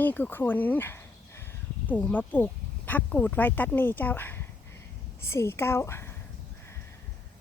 นี่คือขนปู่มาปลูกพักกูดไว้ตัดนี่เจ้าสี่เก้า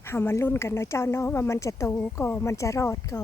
หามันรุ่นกันเนาะเจ้าเนาะว่ามันจะโตก็มันจะรอดก็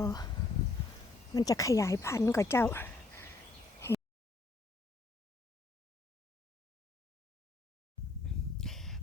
มันจะขยายพันธุ์ก็เจ้า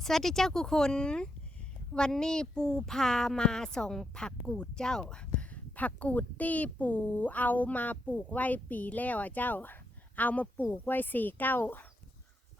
สวัสดีเจ้ากุคุณวันนี้ปูพามาส่งผักกูดเจ้า ผักกูดที่ปูเอามาปลูกไว้ปีแล้วอะเจ้า เอามาปลูกไว้สี่เก้า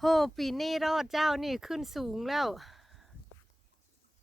โหปีนี้รอดเจ้านี่ขึ้นสูงแล้ว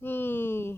นี่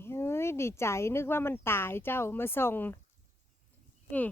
เฮ้ยดีใจนึกว่ามันตายเจ้ามาส่งอืม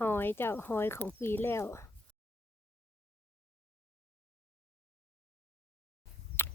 หอยเจ้าหอยของปีแล้ว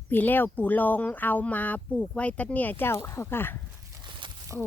ปีแล้วปู่ลองเอามาปลูกไว้ตัดเนี่ยเจ้าเขาค่ะ โอ้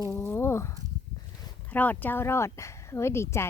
รอดเจ้ารอด เฮ้ยดีใจ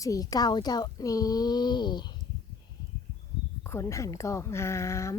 สีเก้าเจ้านี่ขนหันก็งาม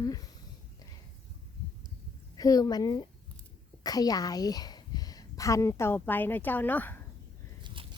คือมันขยายพันธุ์ต่อไปนะเจ้าเนาะ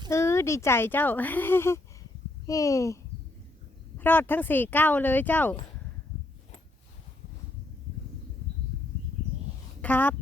เออดีใจเจ้านี่รอดทั้งสี่เก้าเลยเจ้า ครับ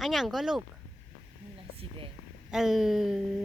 อันอย่างก็ลูก เออ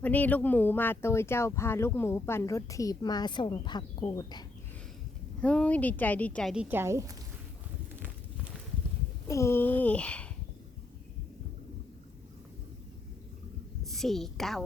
วันนี้ลูกหมูมาโตยเจ้าพาลูกหมูปั่นรถถีบมาส่งผักกูดเฮ้ยดีใจดีใจดีใจ นี่สี่เก้า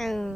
ออ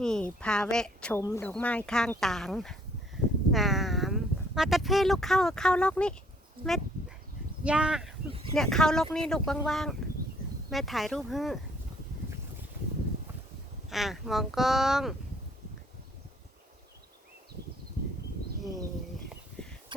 นี่พาแวะชมดอกไม้ข้างต่าง งาม มาตัดเพศลูกเข้าเข้าลอกนี่แม่ย่าเนี่ยเข้าลอกนี่ลูกว่างๆ แม่ถ่ายรูปให้อะ มองกล้องนี่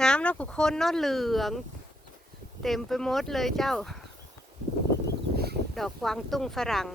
งามเนาะผู้คนเนาะเหลือง เต็มไปหมดเลยเจ้า ดอกกวางตุ้งฝรั่ง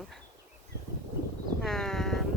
งาม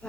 ไป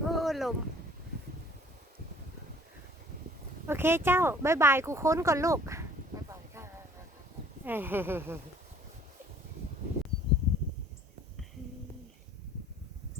โอ้ลม โอเคเจ้าบายบายกูค้นก่อนลูก บ๊ายบายค่ะ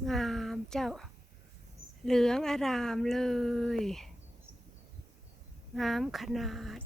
งามเจ้า เหลืองอารามเลย งามขนาด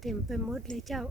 เต็มไปหมดเลยเจ้า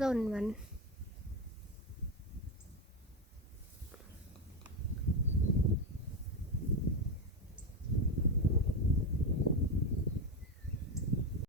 ต้นมัน